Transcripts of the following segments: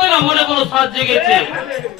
কিনা মনে কোনো সাজ জেগেছে।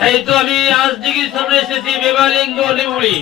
এই তো আমি আজ দিঘির সামনে এসেছি বেবালিঙ্গ নিবুড়ি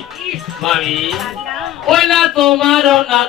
মামি, ওই না তোমারও না